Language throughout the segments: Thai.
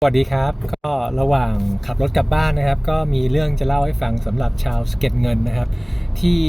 สวัสดีครับ ก็ระหว่างขับรถกลับบ้านนะครับ ก็มีเรื่องจะเล่าให้ฟังสำหรับชาวสเก็ตเงินนะครับ ที่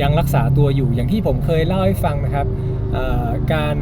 ยังรักษาตัวอยู่อย่างที่ผมเคยเล่าให้ฟังนะครับการ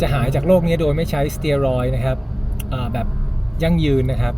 จะหายจากโรคนี้โดยไม่ใช้สเตียรอยนะครับแบบยั่งยืนนะครับ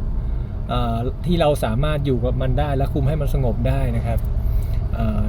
ที่เราสามารถอยู่กับมันได้และคุมให้มันสงบได้นะครับ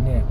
เนี่ย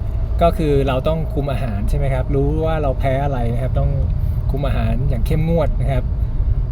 ก็คือเราต้องคุมอาหารใช่ไหมครับ รู้ว่าเราแพ้อะไรนะครับ ต้องคุมอาหารอย่างเข้มงวดนะครับ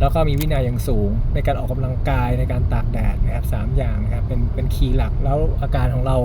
แล้วก็มีวินัยอย่างสูงในการออกกำลังกายในการตากแดดนะครับสามอย่างนะครับเป็นเป็นคีย์หลักแล้วอาการของเรา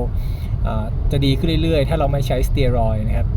จะดีขึ้นเรื่อยๆ ถ้าเราไม่ใช้สเตียรอยนะครับ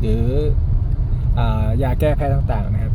หรืออยาแก้แพ้ต่างๆนะครับ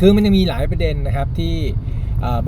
คือมันจะมีหลายประเด็นนะครับที่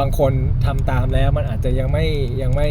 บางคนทำตามแล้วมันอาจจะยังไม่ยังไม่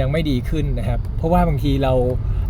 ยังไม่ดีขึ้นนะครับ เพราะว่าบางทีเรา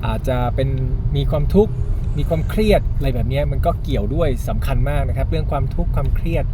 อาจจะเป็นมีความทุกข์มีความเครียดอะไรแบบนี้มันก็เกี่ยวด้วยสำคัญมากนะครับ เรื่องความทุกข์ความเครียด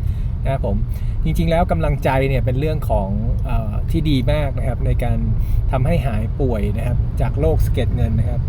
นะครับผมจริงๆแล้วกำลังใจเนี่ยเป็นเรื่องของอที่ดีมากนะครับในการทำให้หายป่วยนะครับจากโรคสะเก็ดเงินนะครับ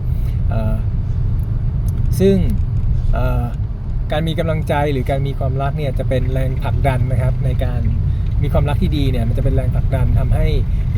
ซึ่งการมีกำลังใจหรือการมีความรักเนี่ยจะเป็นแรงผลักดันนะครับในการมีความรักที่ดีเนี่ยมันจะเป็นแรงผลักดันทำให้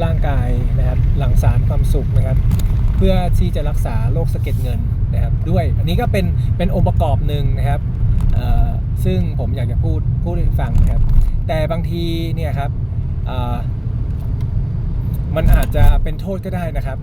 ร่างกายนะครับหลั่งสารความสุขนะครับ เพื่อที่จะรักษาโรคสะเก็ดเงินนะครับด้วยอันนี้ก็เป็นเป็นองค์ประกอบหนึ่งนะครับ ซึ่งผมอยากจะพูดพูดให้ฟังครับ แต่บางทีเนี่ยครับมันอาจจะเป็นโทษก็ได้นะครับ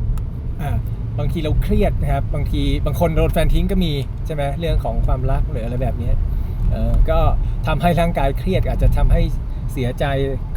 บางทีเราเครียดนะครับ บางทีบางคนโดนแฟนทิ้งก็มีใช่ไหมเรื่องของความรักหรืออะไรแบบนี้ก็ทำให้ร่างกายเครียดอาจจะทำให้เสียใจ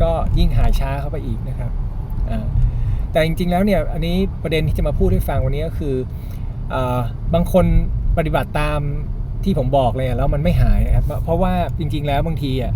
ก็ยิ่งหายช้าเข้าไปอีกนะครับแต่จริงๆแล้วเนี่ยอันนี้ประเด็นที่จะมาพูดให้ฟังวันนี้ก็คืออบางคนปฏิบัติตาม ที่ผมบอกเลยแล้วมันไม่หายนะครับ เพราะว่าจริง ๆ แล้วบางทีอะ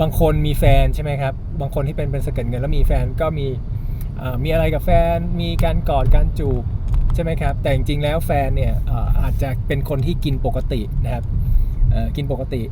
บางคนมีแฟนใช่ไหมครับ บางคนที่เป็นเป็นสเก็ดเงินแล้วมีแฟนก็มีอ่อมีอะไรกับแฟน มีการกอดการจูบใช่ไหมครับ แต่จริงๆแล้วแฟนเนี่ยออาจจะเป็นคนที่กินปกตินะครับอ่อกินปกติ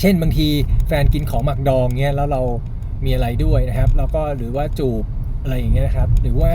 เช่นบางทีแฟนกินของหมักดองเงี้ยแล้วเรามีอะไรด้วยนะครับ แล้วก็หรือว่าจูบอะไรอย่างเงี้ยนะครับ หรือว่า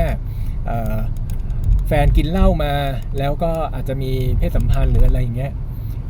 ฟนกินเหล้ามา แล้วก็อาจจะมีเพศสัมพันธ์หรืออะไรอย่างเงี้ย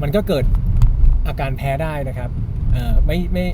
มันก็เกิดอาการแพ้ได้นะครับไม่ไม่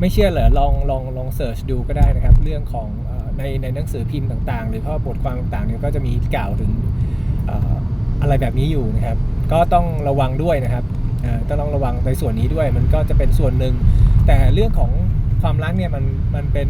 ไม่เชื่อเหรอลองลองลองเสิร์ชดูก็ได้นะครับ เรื่องของอในในหนังสือพิมพ์ต่างๆ หรือข้อบทความต่างๆเนี่ยก็จะมีกล่าวถึงออะไรแบบนี้อยู่นะครับ ก็ต้องระวังด้วยนะครับต้องระวังในส่วนนี้ด้วย มันก็จะเป็นส่วนหนึ่ง แต่เรื่องของความรักเนี่ยมันมันเป็น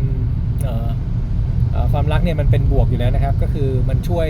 ความรักเนี่ยมันเป็นบวกอยู่แล้วนะครับ ก็คือมันช่วย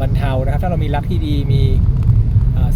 บรรเทานะครับ ถ้าเรามีรักที่ดีมี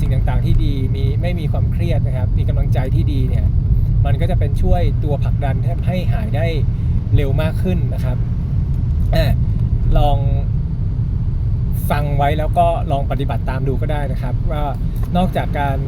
สิ่งต่างๆที่ดีมีไม่มีความเครียดนะครับ มีกำลังใจที่ดีเนี่ยมันก็จะเป็นช่วยตัวผลักดันให้หายได้เร็วมากขึ้นนะครับอลองฟังไว้แล้วก็ลองปฏิบัติตามดูก็ได้นะครับว่านอกจากการ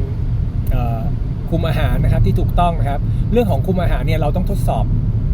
คุมอาหารนะครับที่ถูกต้องนะครับ เรื่องของคุมอาหารเนี่ยเราต้องทดสอบ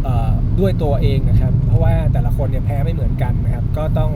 อด้วยตัวเองนะครับ เพราะว่าแต่ละคนเนี่ยแพ้ไม่เหมือนกันนะครับ ก็ต้อง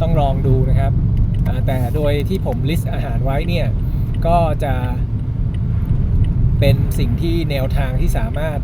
ต้องลองดูนะครับแต่โดยที่ผมลิสต์อาหารไว้เนี่ยก็จะเป็นสิ่งที่แนวทางที่สามารถ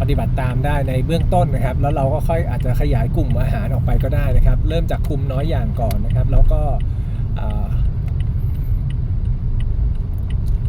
ปฏิบัติตามได้ในเบื้องต้นนะครับ แล้วเราก็ค่อยอาจจะขยายกลุ่มอาหารออกไปก็ได้นะครับ เริ่มจากคุมน้อยอย่างก่อนนะครับ แล้วก็อ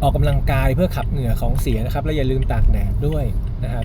ออกกำลังกายเพื่อขับเหงื่อของเสียนะครับ แล้วอย่าลืมตากแดดด้วยนะครับ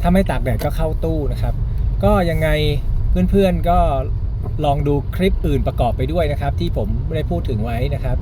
ถ้าไม่ตากแดดก็เข้าตู้นะครับ ก็ยังไงเพื่อนๆก็ ลองดูคลิปอื่นประกอบไปด้วยนะครับ ที่ผมได้พูดถึงไว้นะครับ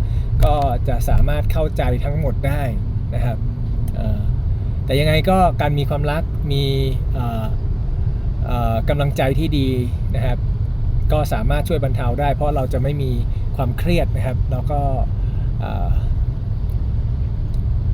ก็จะสามารถเข้าใจทั้งหมดได้นะครับแต่ยังไงก็การมีความรักมีกำลังใจที่ดีนะครับ ก็สามารถช่วยบรรเทาได้ เพราะเราจะไม่มีความเครียดนะครับ แล้วก็เอ่อ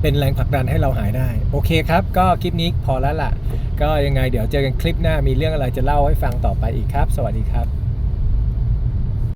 เป็นแรงผลักดันให้เราหายได้ โอเคครับ ก็คลิปนี้พอแล้วล่ะ ก็ยังไงเดี๋ยวเจอกันคลิปหน้ามีเรื่องอะไรจะเล่าให้ฟังต่อไปอีกครับ สวัสดีครับ